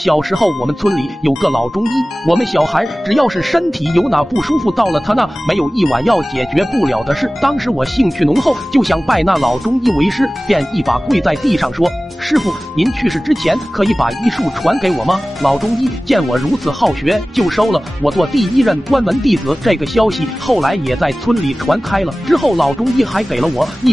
小时候我们村里有个老中医，我们小孩只要是身体有哪不舒服，到了他那没有一碗药解决不了的事。当时我兴趣浓厚，就想拜那老中医为师，便一把跪在地上说。师傅，您去世之前可以把医术传给我吗？老中医见我如此好学，就收了我做第一任关门弟子。这个消息后来也在村里传开了。之后老中医还给了我一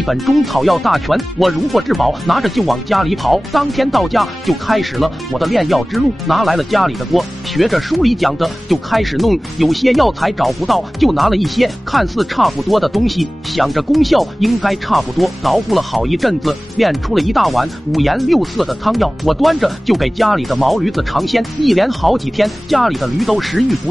本中草药大全，我如获至宝，拿着就往家里跑。当天到家就开始了我的炼药之路，拿来了家里的锅，学着书里讲的就开始弄。有些药材找不到，就拿了一些看似差不多的东西，想着功效应该差不多，捣鼓了好一阵子，炼出了一大碗五颜。六色的汤药，我端着就给家里的毛驴子尝鲜。一连好几天，家里的驴都食欲不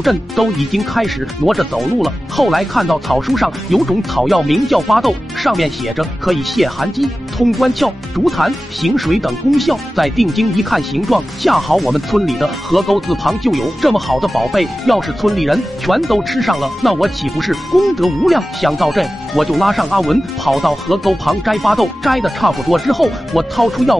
振，都已经开始挪着走路了。后来看到草书上有种草药名叫巴豆，上面写着可以泻寒积、通关窍、竹痰、行水等功效。再定睛一看形状，恰好我们村里的河沟子旁就有这么好的宝贝。要是村里人全都吃上了，那我岂不是功德无量？想到这，我就拉上阿文跑到河沟旁摘巴豆。摘的差不多之后，我掏出药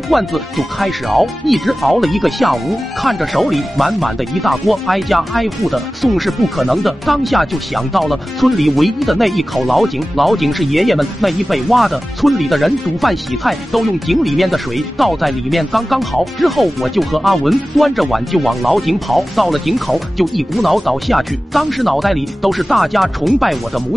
罐。子就开始熬，一直熬了一个下午。看着手里满满的一大锅，挨家挨户的送是不可能的。当下就想到了村里唯一的那一口老井。老井是爷爷们那一辈挖的，村里的人煮饭洗菜都用井里面的水倒在里面刚刚好。之后我就和阿文端着碗就往老井跑，到了井口就一股脑倒下去。当时脑袋里都是大家崇拜我的模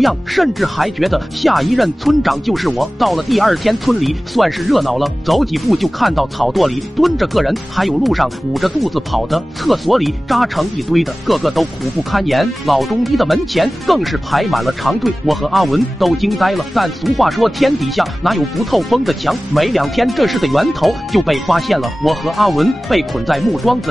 样，甚至还觉得下一任村长就是我。到了第二天，村里算是热闹了，走几步就看。到草垛里蹲着个人，还有路上捂着肚子跑的，厕所里扎成一堆的，个个都苦不堪言。老中医的门前更是排满了长队，我和阿文都惊呆了。但俗话说，天底下哪有不透风的墙？没两天，这事的源头就被发现了。我和阿文被捆在木桩子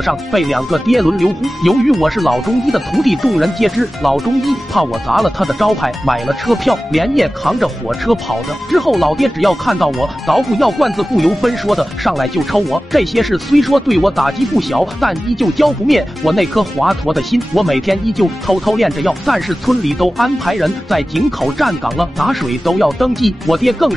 上，被两个爹轮流呼。由于我是老中医的徒弟，众人皆知。老中医怕我砸了他的招牌，买了车票，连夜扛着火车跑的。之后老爹只要看到我捣鼓药罐子，不由分说的。上来就抽我，这些事虽说对我打击不小，但依旧浇不灭我那颗华佗的心。我每天依旧偷偷炼着药，但是村里都安排人在井口站岗了，打水都要登记。我爹更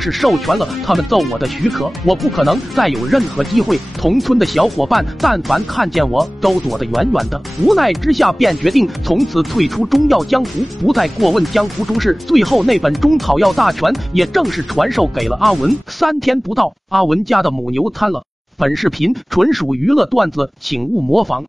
是授权了他们揍我的许可，我不可能再有任何机会。同村的小伙伴但凡看见我都躲得远远的，无奈之下便决定从此退出中药江湖，不再过问江湖诸事。最后那本中草药大全也正式传授给了阿文。三天不到，阿文家的母牛瘫了。本视频纯属娱乐段子，请勿模仿。